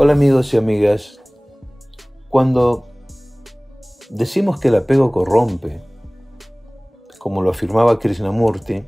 Hola amigos y amigas. Cuando decimos que el apego corrompe, como lo afirmaba Krishnamurti,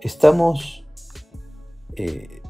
estamos eh,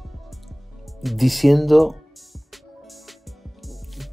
diciendo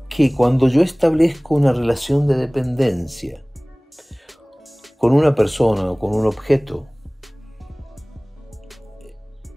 que cuando yo establezco una relación de dependencia con una persona o con un objeto,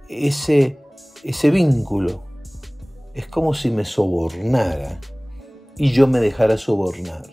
ese, ese vínculo es como si me sobornara y yo me dejara sobornar.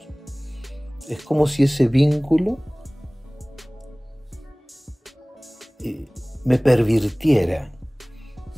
Es como si ese vínculo eh, me pervirtiera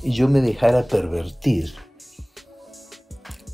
y yo me dejara pervertir.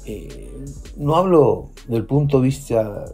Eh, no hablo del punto de vista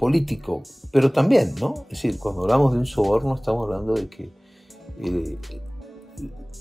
político, pero también, ¿no? Es decir, cuando hablamos de un soborno estamos hablando de que eh,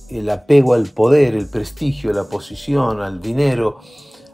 el apego al poder, el prestigio, la posición, al dinero,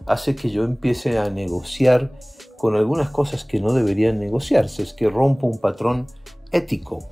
hace que yo empiece a negociar con algunas cosas que no deberían negociarse, es que rompo un patrón ético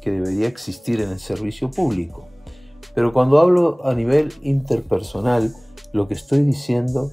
que debería existir en el servicio público. Pero cuando hablo a nivel interpersonal, lo que estoy diciendo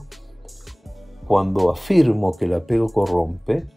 cuando afirmo que el apego corrompe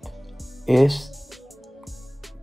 es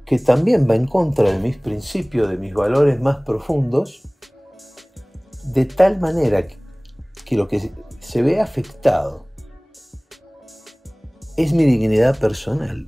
que también va en contra de mis principios, de mis valores más profundos, de tal manera que lo que se ve afectado es mi dignidad personal.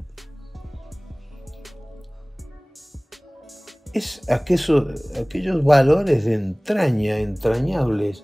Es aquellos, aquellos valores de entraña, entrañables,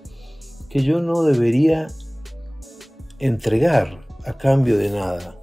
que yo no debería entregar a cambio de nada.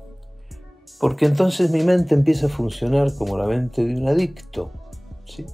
Porque entonces mi mente empieza a funcionar como la mente de un adicto. ¿sí?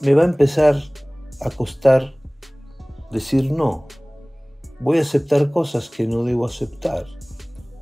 Me va a empezar a costar decir no. Voy a aceptar cosas que no debo aceptar.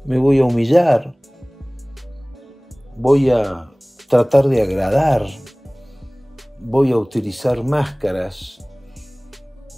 Me voy a humillar. Voy a tratar de agradar. Voy a utilizar máscaras.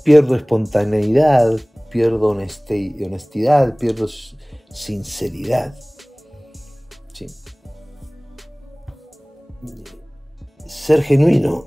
Pierdo espontaneidad, pierdo honestidad, pierdo sinceridad. Ser genuino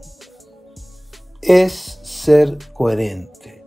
es ser coherente.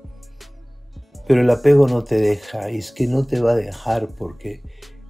Pero el apego no te deja, y es que no te va a dejar porque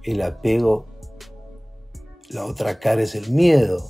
el apego, la otra cara es el miedo,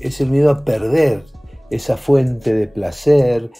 es el miedo a perder esa fuente de placer,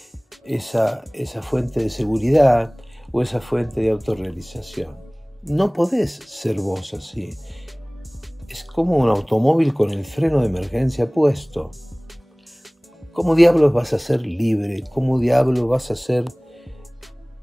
esa, esa fuente de seguridad o esa fuente de autorrealización. No podés ser vos así. Es como un automóvil con el freno de emergencia puesto. ¿Cómo diablos vas a ser libre? ¿Cómo diablos vas a ser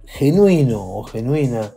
genuino o genuina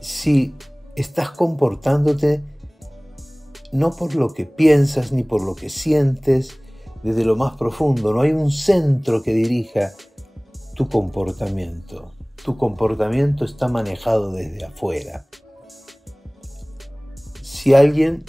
si estás comportándote no por lo que piensas ni por lo que sientes desde lo más profundo? No hay un centro que dirija tu comportamiento. Tu comportamiento está manejado desde afuera. Si alguien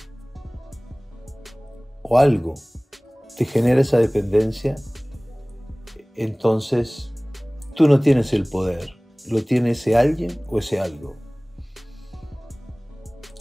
o algo te genera esa dependencia, entonces tú no tienes el poder, lo tiene ese alguien o ese algo.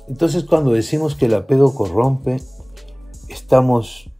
Entonces cuando decimos que el apego corrompe, estamos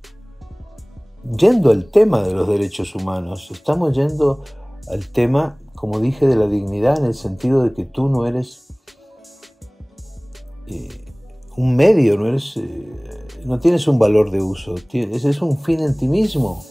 yendo al tema de los derechos humanos, estamos yendo al tema, como dije, de la dignidad en el sentido de que tú no eres eh, un medio, no eres... Eh, no tienes un valor de uso, ese es un fin en ti mismo.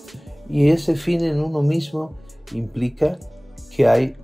Y ese fin en uno mismo implica que hay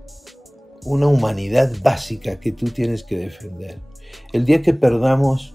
una humanidad básica que tú tienes que defender. El día que perdamos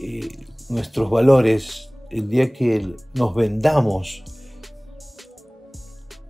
eh, nuestros valores, el día que nos vendamos,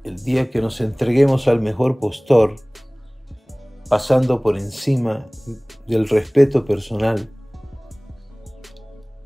el día que nos entreguemos al mejor postor, pasando por encima del respeto personal,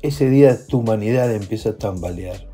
ese día tu humanidad empieza a tambalear.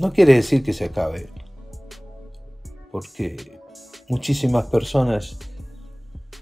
No quiere decir que se acabe, porque muchísimas personas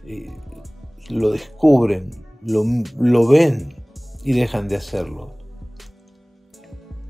eh, lo descubren, lo, lo ven y dejan de hacerlo.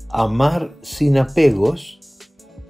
Amar sin apegos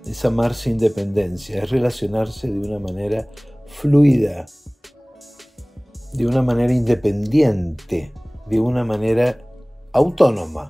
es amar sin dependencia, es relacionarse de una manera fluida, de una manera independiente, de una manera autónoma.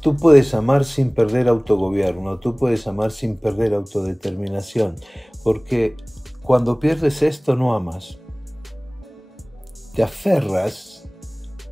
Tú puedes amar sin perder autogobierno, tú puedes amar sin perder autodeterminación, Porque cuando pierdes esto no amas. Te aferras,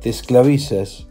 te esclavizas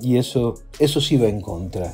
y eso, eso sí va en contra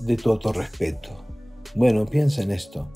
de tu autorrespeto. Bueno, piensa en esto.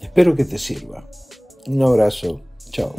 Espero que te sirva. Un abrazo. Chao.